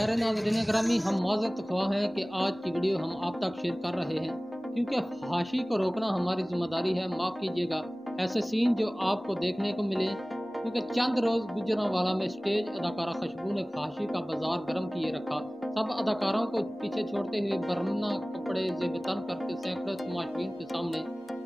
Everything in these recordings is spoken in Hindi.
नाजरीन ग्रामी, हम माजत ख्वाह हैं कि आज की वीडियो हम आप तक शेयर कर रहे हैं। क्योंकि हाशी को रोकना हमारी ज़िम्मेदारी है, माफ़ कीजिएगा। ऐसे सीन जो आपको देखने को मिले, क्योंकि चंद रोज़ गुजरा वाला में स्टेज अदाकारा खुशबू ने फाशी का बाज़ार गर्म किए रखा। सब अदाकारों को पीछे छोड़ते हुए बरमना कपड़े जेबतन करके सैकड़ों तमाशीन के सामने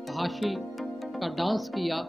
फाशी का डांस किया।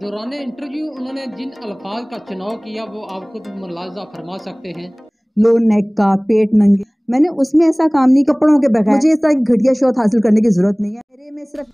दौरान इंटरव्यू उन्होंने जिन अल्फाज का चुनाव किया, वो आप खुद मुलाजा फरमा सकते हैं। लो नेक का, पेट नंगे। मैंने उसमें ऐसा काम नहीं, कपड़ों के बगैर। मुझे ऐसा घटिया शोत हासिल करने की ज़रूरत नहीं है। मेरे में सिर्फ़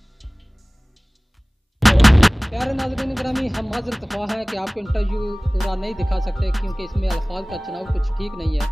प्यारे नाजरीन ग्रामी हम हज़रत ख्वाह हैं कि आपको इंटरव्यू पूरा नहीं दिखा सकते, क्योंकि इसमें अल्फाज का चुनाव कुछ ठीक नहीं है।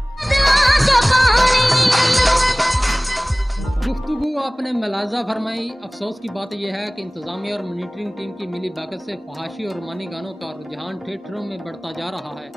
गुफ्तु आपने मलाजा फरमाई। अफसोस की बात यह है कि इंतजामिया और मॉनिटरिंग टीम की मिली भगत से फहाशी और रुमानी गानों का रुझान थिएटरों में बढ़ता जा रहा है।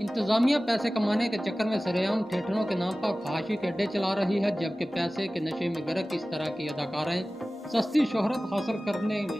इंतजामिया पैसे कमाने के चक्कर में सरेआम थिएटरों के नाम पर फहाशी के अड्डे चला रही है, जबकि पैसे के नशे में गर्क इस तरह की अदाकारें सस्ती शोहरत हासिल करने में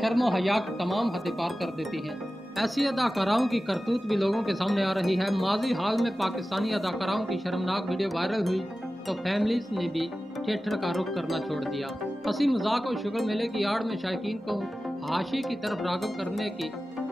शर्म हया तमाम हदें पार कर देती हैं। ऐसी अदाकाराओं की करतूत भी लोगों के सामने आ रही है। माजी हाल में पाकिस्तानी अदाकाराओं की शर्मनाक वीडियो वायरल हुई तो फैमिलीज़ ने भी थिएटर का रुख करना छोड़ दिया। हँसी मज़ाक और शुगर मेले की आड़ में शायकीन को हाशी की तरफ़ रागब करने की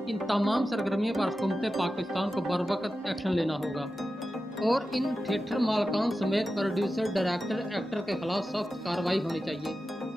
इन तमाम सरगर्मियों पर हुकूमत पाकिस्तान को बर वक्त एक्शन लेना होगा। और इन थिएटर मालकान समेत प्रोड्यूसर डायरेक्टर एक्टर के खिलाफ सख्त कार्रवाई होनी चाहिए।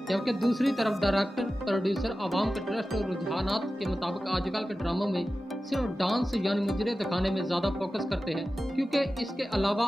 जबकि दूसरी तरफ़ डायरेक्टर प्रोड्यूसर आवाम के ट्रस्ट और रुझान के मुताबिक आजकल के ड्रामों में सिर्फ़ डांस यानी मुजरे दिखाने में ज़्यादा फोकस करते हैं। क्योंकि इसके अलावा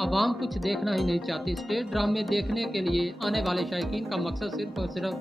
आवाम कुछ देखना ही नहीं चाहती। स्टेट ड्रामे देखने के लिए आने वाले शायक का मकसद सिर्फ़ और सिर्फ़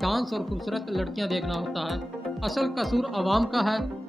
डांस और खूबसूरत लड़कियाँ देखना होता है। असल कसूर आवाम का है।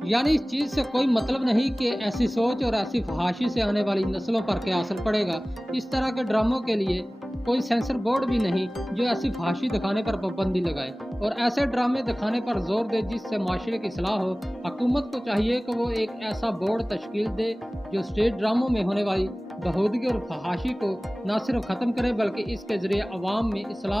यानी इस चीज़ से कोई मतलब नहीं कि ऐसी सोच और ऐसी फहाशी से आने वाली नस्लों पर क्या असर पड़ेगा। इस तरह के ड्रामों के लिए कोई सेंसर बोर्ड भी नहीं जो ऐसी फहाशी दिखाने पर पाबंदी लगाए। और ऐसे ड्रामे दिखाने पर ज़ोर दे जिससे माशरे की सलाह हो, हुकूमत को चाहिए कि वो एक ऐसा बोर्ड तश्कील दे जो स्टेट ड्रामों में होने वाली बहूदगी और फहाशी को न सिर्फ़ ख़त्म करे, बल्कि इसके ज़रिए अवाम में असलाह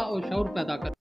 और शौर पैदा करे।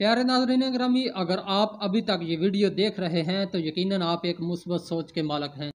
प्यारे नाजरीन ग्रामी अगर आप अभी तक ये वीडियो देख रहे हैं तो यकीनन आप एक मुस्बत सोच के मालक हैं।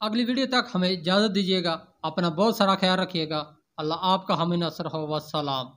अगली वीडियो तक हमें इजाज़त दीजिएगा, अपना बहुत सारा ख्याल रखिएगा। अल्लाह आपका हमिन असर हो वसलाम